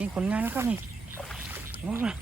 นี่ผลงานแล้วครับนี่โอ้ย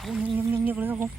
โอ้ยเงียบเงียบเงียบเลยครับผม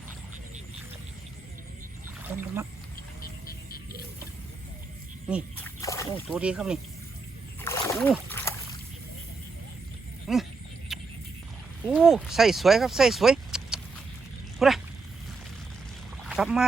ต้นมะนี่โอ้ตัวดีครับนี่โอ้โอ้ใส่สวยครับใส่สวยพูดนะกลับมา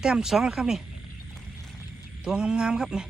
แต้มสองแล้วครับนี่ ตัวงามๆครับนี่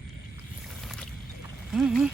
อือหือ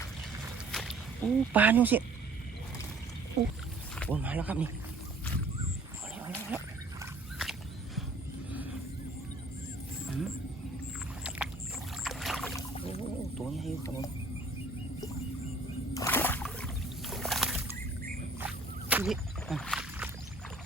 อู้ปลาอยู่สิ โอ้มาแล้วครับนี่เอาแล้วเอาแล้วเอาแล้วอืมโอ้โหตัวใหญ่ครับผมนี่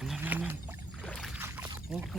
นั่นนั่นนั่นโอ้โห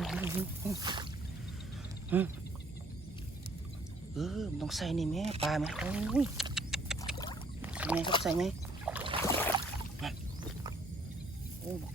เออต้องใส่นี่แม่ปลาไหมโอ้ยไงครับใส่ไง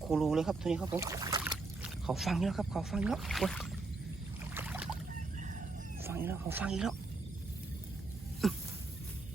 โคโลเลยครับตัวนี้ครับผมเขาฟังแล้วครับ เขาฟังแล้วฟังอีกแล้วเขาฟังอีกแล้วอื้อ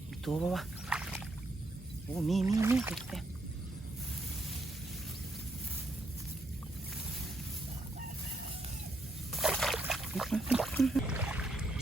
มีตัวปะวะโอ้มีมีมีแป๊บ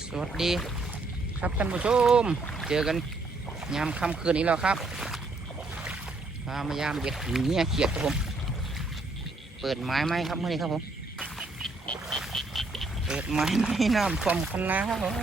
สวัสดีครับท่านผู้ชม เจอกันยามค่ำคืนนี้แล้วครับพามายามเด็ดเงี้ยเขียดครับผม ปิดไม้ไหมครับเมื่อนี้ครับผม เปิดไม้ไหมน้ำท่วมคันนาครับผม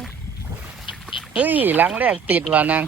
เฮ้ยหลังแรกติดว่ะนาง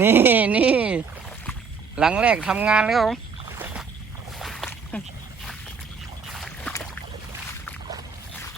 นี่นี่หลังแรกทำงานแล้วครับผม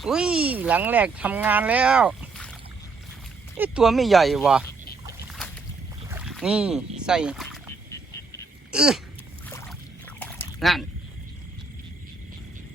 อุ้ยหลังแรกทำงานแล้วไอตัวไม่ใหญ่ว่ะ นี่ใส่อื้อนั่น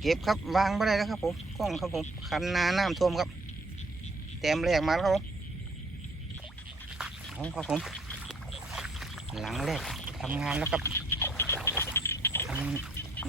เก็บครับวางไม่ได้แล้วครับผมกล้องครับผมคันนาน้ำท่วมครับแต้มแรกมาแล้วครับผมเอาครับผม หลังแรกทำงานแล้วครับ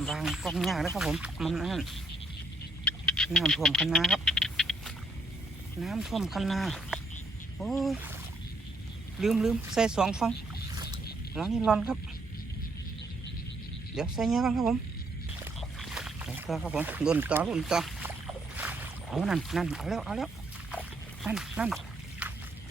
วางกล้องยากนะครับผม มันนั่นน้ำท่วมคันนาครับ น้ำท่วมคันนาโอ้ยลืมลืมใส่สองฟังหลังนี้ร้อนครับ เดี๋ยวใส่เงี้ยกันครับผม ต่อครับผมลุนต่อลุนต่อเอานั่นนั่นเอาแล้วเอาแล้วนั่นนั่น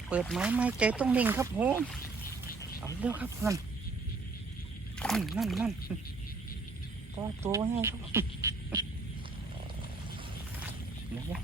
เปิดไม้ไม้ใจต้องนิ่งครับผมเอาเร็วครับนั่นนั่นนั่นนั่นต่อตัวไงครับเดี๋ยว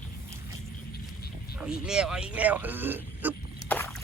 เอาอีกแล้วเอาอีกแล้วเอออึ๊บ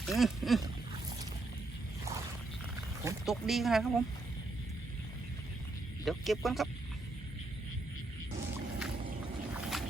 อื้ออื้อฝนตกดีขนาดครับผมเดี๋ยวเก็บกันครับ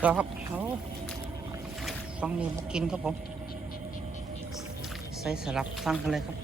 ก็ครับโอ้ฟังนี่มากินครับผม ใส่สลับฟังกันเลยครับ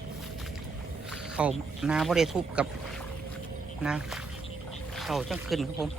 เขานาบริทุบกับนาเขาจังขึ้นครับผม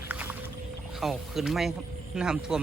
เขาขึ้นไม่ครับน้ำท่วม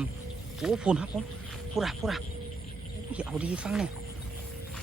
โอ้ฝุ่นครับผมพูดอะพูดอะโอ้ยเอาดีฟังเนี่ย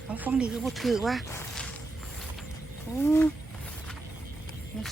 เอาฟังดีคือพูดถือว่าโอ้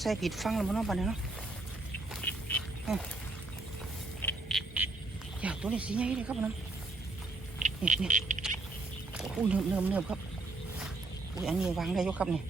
ใส่ผิดฟังแล้วมันเนาะบันเนาะ อย่าตัวนี้สีใหญ่เลยครับนะนี่นี่อุ้ยเนิมเนิมเนิมครับอุ้ยอันนี้วางได้ยกครับนี่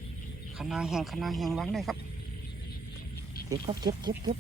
ขนาแหงขนาแหงวางได้ครับเก็บครับเก็บเก็บเก็บ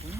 โอ้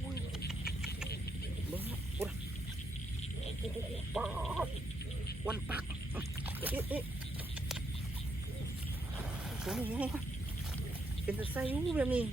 โอ้ยเบิ่งครับปุ๊ดป๊าดวันปักเอ๊ะเอ๊ะ โอ้โห เป็นตะไซยูแบบนี้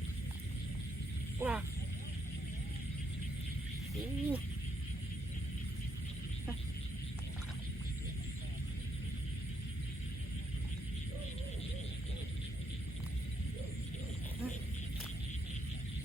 ว้าโอ้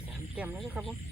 สามแก้มแล้วครับผม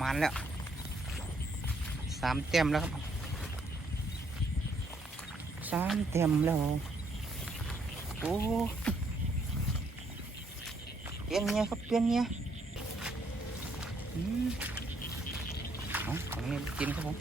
มันแล้วสามเต็มแล้วครับสามเต็มแล้ว โอ้เปลี่ยนเงี้ยครับเปลี่ยนเงี้ยอืมเอาของนี้กินครับผม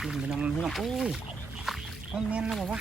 กินไปน้องพี่น้องโอ้ยมันแม่นแล้วบอกว่า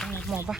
ต้องหลับหมอบปะ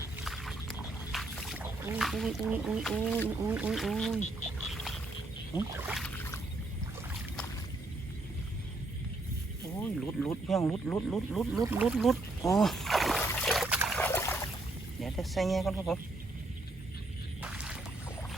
อุ้ยอุ้ยอุ้ยอุ้ยอุ้ยอุ้ยอุ้ยอุ้ย โอ้ยลุดลุดเพียงลุดลุดลุดลุดลุดลุดลุดโอ้เดี๋ยวจะใส่เงี้ยก่อนครับผม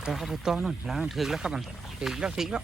เราเข้าไปต้อนนั่นล้างถึกแล้วครับมันถึกแล้วถึกแล้ว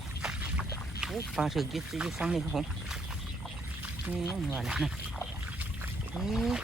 โอ้ปลาถึกอยึดยึดฟังนี่ครับผมนี่ว่าแล้วนะเอ้ย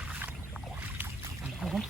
ครับผม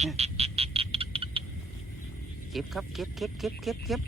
เนี่ยเก็บ ครับเก็บเก็บเก็บเก็บเก็บ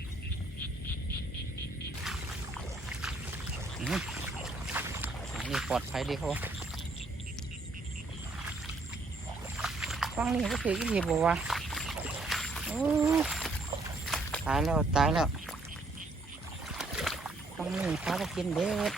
อืมอันนี้ปลอดภัยดีครับผมฟังนี่ก็คือที่บอกว่าโอ้ตายแล้วตายแล้วฟังนี่ปลาไปกินเด็ด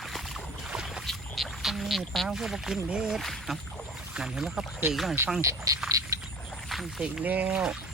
ฟังนี่ปลาเพื่อไปกินเด็ดเอานั่นเห็นแล้วครับเคยอีกแล้วนี่ฟังนี่มันเคยอีกแล้วเอาล่ะ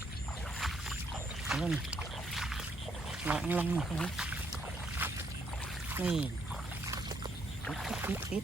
นี่ลองลองหน่อยครับนี่ติดติดติด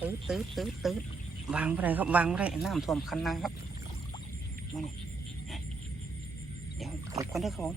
ติดตืดตืดตืดวางไปเลยครับวางไปเลยน้ำท่วมคันนาครับมานี่เดี๋ยวเก็บกันได้อครับผม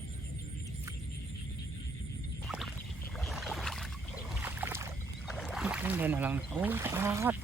เดินหลังโอ้ยขาด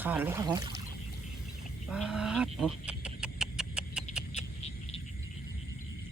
ขาดเลยครับผมปาดโอ้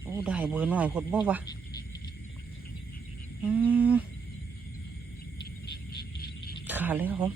โอ้ได้เบอร์หน่อยหดบ่วะอืมขาดเลยครับผม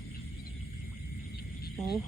โอ้โห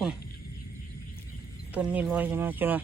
ต้นนี้ลอยจังนะจังนะ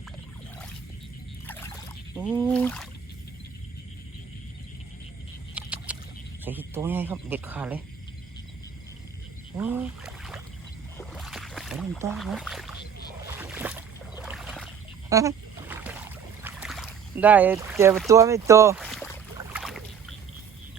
โอ้ใส่ตัวใหญ่ครับเบ็ดขาดเลยโอ้ยไปมันต่อวะ ได้เจอตัวไม่โต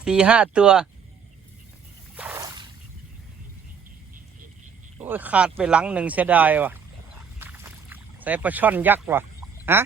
สี่ห้าตัว โอ้ยขาดไปหลังหนึ่งเสียดายว่ะ ใส่ปลาช่อนยักษ์ว่ะ ฮะ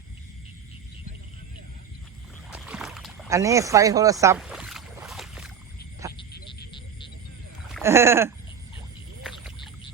อันนี้ไฟโทรศัพท์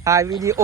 ถ่ายวิดีโอ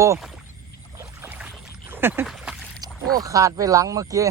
โอ้ ขาดไปหลังเมื่อกี้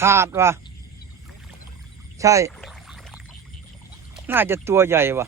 ขาดว่ะ ใช่ น่าจะตัวใหญ่ว่ะ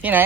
ที่ไหน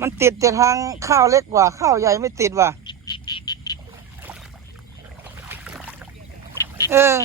มันติดแต่ทางข้าวเล็กกว่า ข้าวใหญ่ไม่ติดว่ะ เออ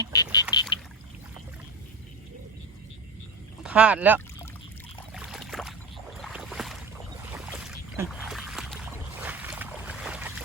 พลาดแล้ว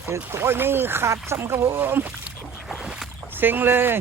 เออตัวนี้ขาดซ้ำครับผมเซ็งเลย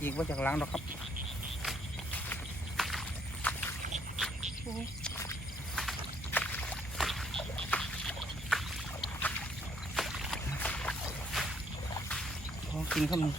อีกว่าจากล้างดอกครับ พอกินข้าวมัน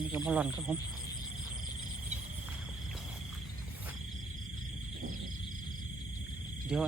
นี่ก็บอลอนครับผมเดี๋ยว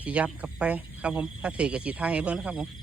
สิยับกลับไปครับผม ถ้าถือกับสีไทยเบิ้งนะครับผม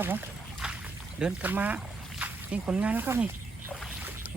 ครับผม เดินกลับมานี่ผลงานแล้วครับนี่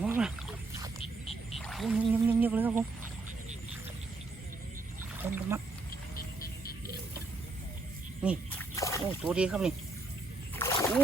ว้าวเงียบเงียบเงียบเลยครับผมเดินกลับมานี่โอ้ตัวดีครับนี่โอ้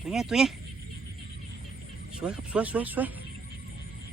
ตัวใหญ่ตัวใหญ่สวยครับสวยสวยสวย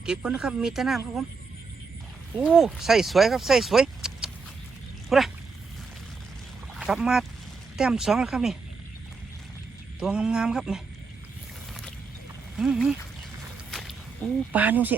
เก็บก่อนนะครับมีแต่น้ำครับผมโอ้ใส่สวยครับใส่สวย กลับมาแต้มสองแล้วครับนี่ ตัวงามๆครับนี่อืออู้ปลาอยู่สิ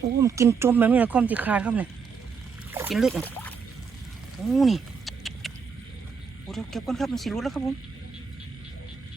อู้มันกินจมแบบนี้แล้วความที่ขาดครับนี่กินลึกอะโอ้นี่โอ้เดี๋ยวเก็บก่อนครับมันสิรุดแล้วครับผม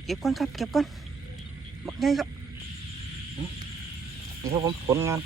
เก็บก่อนครับเก็บก่อนบักใหญ่ครับนี่ครับผมผลงาน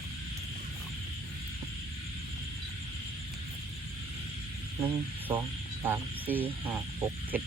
หนึ่งสอง สามสี่ห้าหกเจ็ด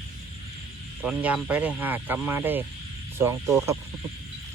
ตอนยำไปได้ห้ากำมาได้สองตัวครับ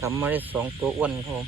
กำมาได้สองตัวอ้วนครับผม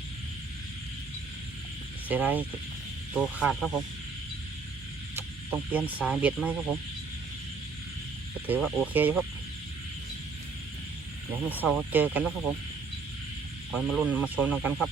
เสียดายตัวขาดครับผม ต้องเปลี่ยนสายเบ็ดไหมครับผมก็ถือว่าโอเคอยู่ครับเดี๋ยวไม่เศร้าเจอกันนะครับผมคอยมาลุ้นมาชมกันครับ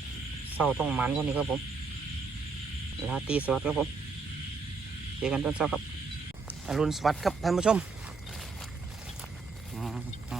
เศร้าต้องมันกว่านี้ครับผมลาตีสวัสดิ์ครับผม เจอกันตอนเช้าครับ อรุณสวัสดิ์ครับท่านผู้ชม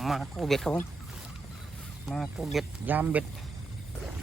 มากู้เบ็ดครับผม มากู้เบ็ดยามเบ็ด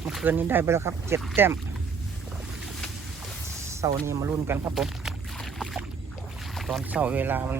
เมื่อคืนนี้ได้ไปแล้วครับเจ็ดแต้มเสาร์นี้มาลุ้นกันครับผม ตอนเสาร์เวลามัน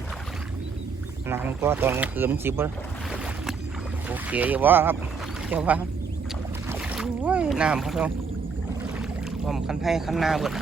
นานกว่าตอนกลางคืนสิบโอเคอยู่บ่ครับเจ้าว่าโอ้ยน้ำครับผมผมคันให้คันหน้าเบิด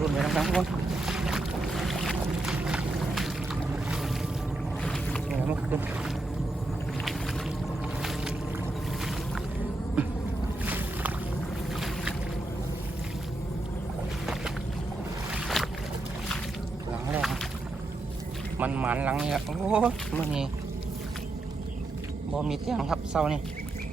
รุ่นไปนะครับทุกคน ลงหลังแรกครับมันหมันหลังนี่ครับโอ้โหมื่อนี้บ่มีเตียงครับเศร้านี่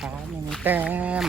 ขาไม่มีแต้ม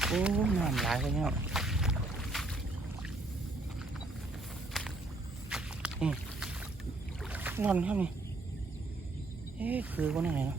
โอ้น้ำหลายเลยเนี่ยนี่นอนครับนี่เอ๊ะคือว่าไหนเนาะ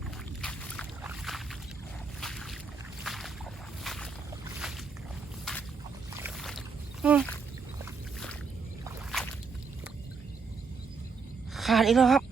ขาดอีกแล้วครับ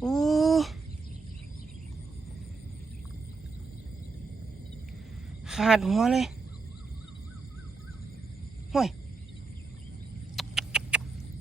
โอ้ ขาดหัวเลยห่วย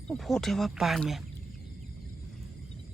โอ้พูดเทว่าปานแม่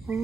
โอ้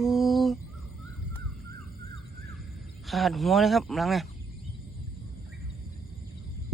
ขาดหัวเลยครับหลังเนี่ย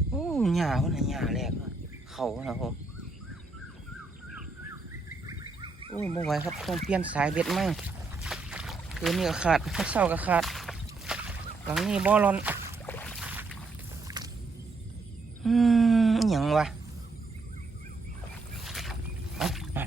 โอ้หญ้าคนน่ะหญ้าแรกเนาะเขานะครับผมโอ้ยไม่ไหวครับต้องเปลี่ยนสายเบ็ดไหมคืนนี้ก็ขาดเศร้าก็ขาดหลังนี้บอลอน อืมอหย่างวะเอามา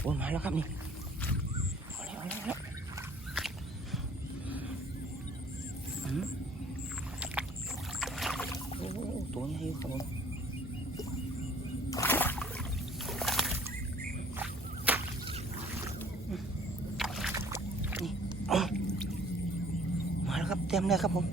โอ้มาแล้วครับนี่เอาแล้วเอาแล้วโอ้ตัวใหญ่อยู่ครับผมมาแล้วครับเต็มเลยครับผม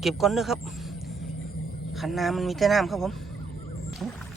เก็บก่อนเด้อครับ ขันน้ำมันมีแต่น้ำครับผม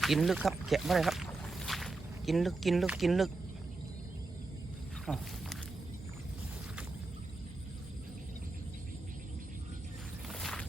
กินลึกครับแกะมาเลยครับ กินลึกกินลึกกินลึก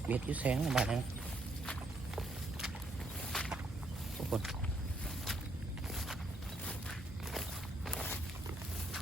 เบียดยู่แสงบาดนะทุกคน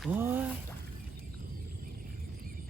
โอ้ย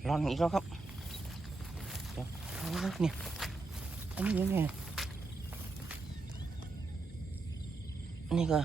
ร้อนอีกแล้วครับเดี๋ยวเนี่ยอันนี้ยังไง นี่ก็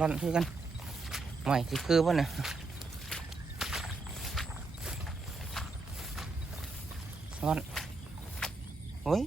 ร้อนคือกันใหม่ที่คือป่ะเนี่ยร้อนโอ้ย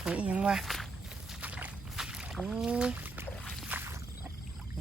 เฮ้ยยังวะโอ้ย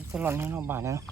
จะหล่อนให้เราบาดนะเนาะ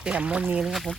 แต้มไม่มีเลยครับผม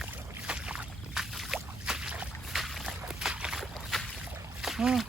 อืม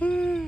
อืม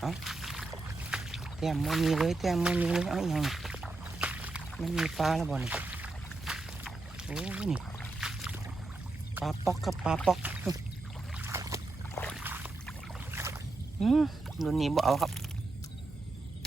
เอาแต้ม ไม่มีเลยแต้มไม่มีเลยเอาอย่างไม่มีปลาแล้วบ่นี่โอ้นี่ปลาปอกครับปลาปอกอืมรุ่นนี้บ่เอาครับ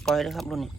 ปล่อยเลยครับรุ่นนี้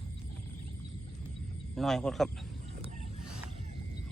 หน่อยคนครับ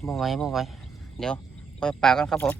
บ่ไหวบ่ไหวเดี๋ยวปล่อยปลากันครับผม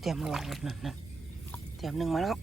เตรียมรอนั่นนั่นเตรียมหนึ่งมาแล้ว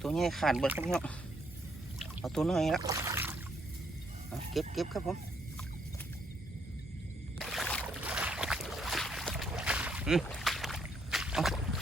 ตัวใหญ่ขาดเบิดครับพี่น้องเอาตัวน้อยละเอาเก็บเก็บครับผม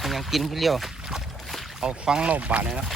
มันยังกินพี่เลี้ยว เอาฟังเราบาดเลยนะ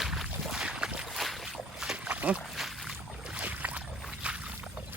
อื้อ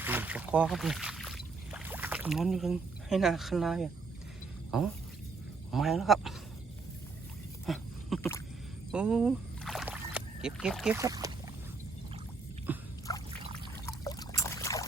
นี่ปลาคอครับพี่มันอยู่ตรงให้นาขนาดอยู่เอา มาแล้วครับโอ้เก็บเก็บเก็บครับ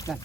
นั่น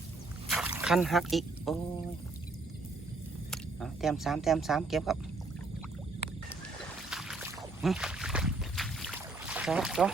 คันหักอีกโอ้ยเต้มสามแต้มสามเก็บครับจ้าจ้า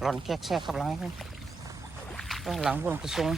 หล่อนแก๊กแซ่ครับหลังครับก็หลังบนกระทรง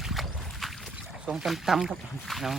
ทรงตำๆครับน้อง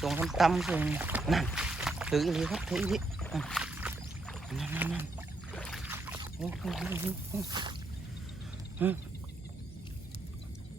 ทรงตำๆทรงนั่นถืออีกทีครับถืออีกทีนั่นนั่นนั่นโอ้โห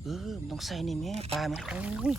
เออต้องใส่นี่แม่ปลาไหมโอ้ย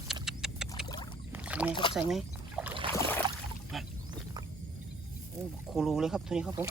ไงครับใส่ไงโอ้โคโลเลยครับตัวนี้ครับผม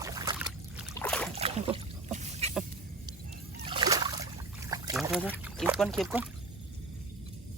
เดี๋ยวเดี๋ยวเก็บก่อนเก็บก่อน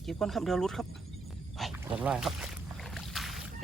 เก็บก่อนครับเดี๋ยวรุดครับไปเรียบร้อยครับ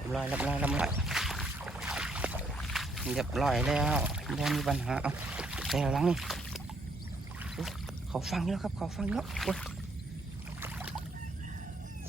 บร้อยเรียบร้อยเรียบร้อยเรียบร้อยแล้วไม่มีปัญหาเอาแต่หลังนี่เขาฟังอีกแล้วครับเขาฟังอีกแล้ว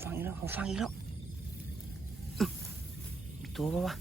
ฟังอีกแล้วเขาฟังอีกแล้วมีตัวปะวะ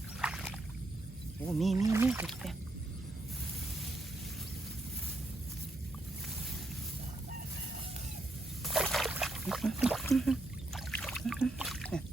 โอ้มีมีมีเด็กแป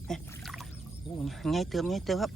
โอ้ไง่ายเติมไงเติมครับ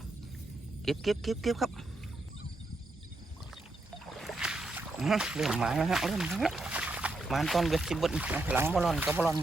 เก็บเก็บเก็บเก็บครับเริ่มมาแล้วฮะเริ่มมาแล้วมาตอนเบ็ดสิบบนหลังบอลลอนกับบอลลอน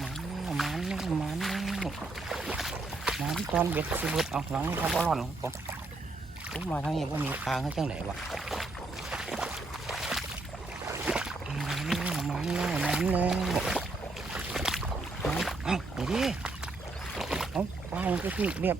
มาแล้วมาแล้วมาแล้วน้ำตอนเบ็ดสิบุดเอาหลังเขาบอลอนครับผมมาทางนี้ว่ามีปลาเขาจังไหนวะมาแล้วมาแล้วมาแล้วเอาเดี๋ยวดิเอาปลามัน ก็คือแบบ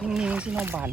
นิ่งๆสิน้องบาน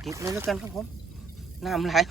เก็บเลยแล้วกันครับผม น้ำไหลาย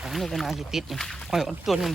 ผมนี่ก็น่าจะติดนี่หอยอ่อนตัวนี่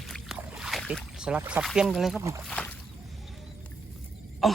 ติดสลักสับเปลี่ยนกันเลยครับผมเอา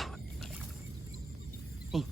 นี่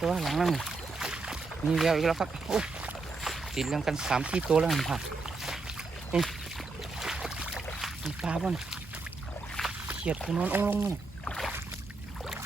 ตัวหลังนั่นนี่ มีแววอีกแล้วครับโอ้ติดเรื่องกันสามที่ตัวแล้วมันผ่านนี่มีปลาบ้างเฉียดคือนอนองลงนี่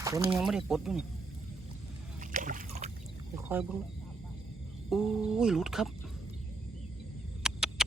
ตัวนี้ยังไม่ได้ปลดด้วยนี่ค่อยๆบึ้งโอ้ยหลุดครับ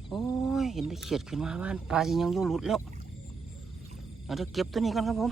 โอ้ย เห็นได้เขียดขึ้นมาบ้านปลาสิยังยู่หลุดแล้วเราจะเก็บตัวนี้กันครับผม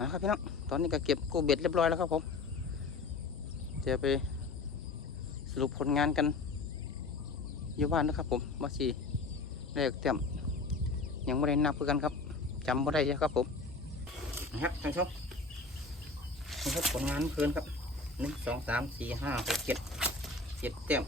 นะครับพี่น้อง ตอนนี้ก็เก็บกูเบ็ดเรียบร้อยแล้วครับผมจะไปสรุปผลงานกันอยู่บ้านนะครับผมว่าสิได้เต็มยังไม่ได้นับเพื่อกันครับจำไม่ได้ครับผมนะครับท่านผู้ชมนี่ครับผลงานเพื่อนครับหนึ่งสองสามสี่ห้าหกเจ็ดเจ็ดเต็ม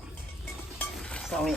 เศร้านี่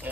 เอ่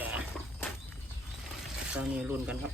านี่รุ่นกันครับ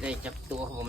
ได้จับตัวผมห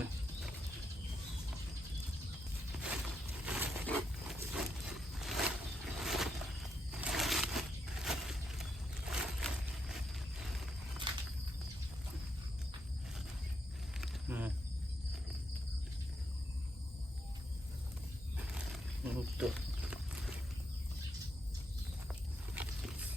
นึ่งตัว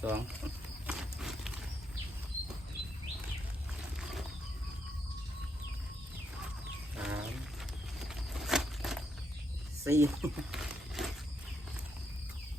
สองสาม สี่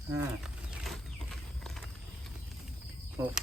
ห้าหก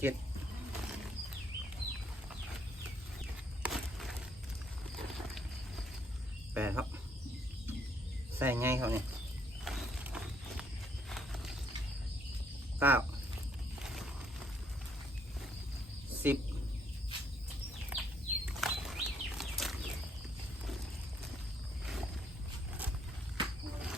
เจ็ด ส่ไงครับเนี่ยเก้าสิบ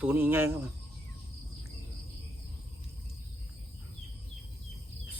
ตัวนี้ไงครับ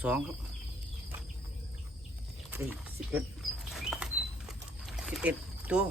สองครับ เอ้ยสิบเอ็ดสิบเอ็ดตัว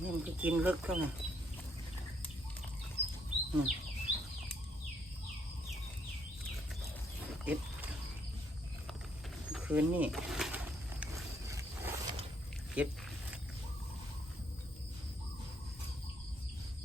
นี่มันจะกินเลิกเข้าไงอืมเอ็ดคืนนี่เจ็ด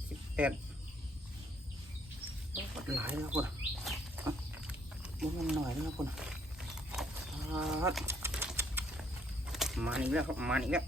สิบแปดหลายแล้วคน มันหน่อยแล้วคนครับมาอีกแล้วครับมาอีกแล้ว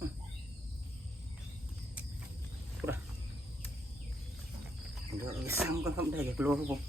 อืมพูดอะเดี๋ยวเอาไปซ้ำกันครับได้อยากรู้ครับผม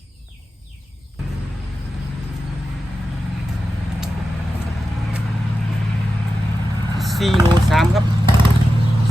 สี่โลสามครับ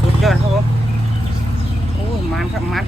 สุดยอดครับผม โอ้ยมันครับมัน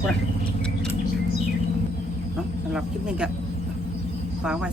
พูดอะเนาะสำหรับคลิปนี้ก็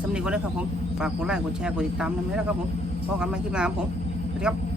กไว้สำนึกไว้เลยครับผม ฝากกดไลค์ กดแชร์ กดติดตามด้วยนะครับผมพบกันใหม่คลิปหน้าครับผม สวัสดีครับ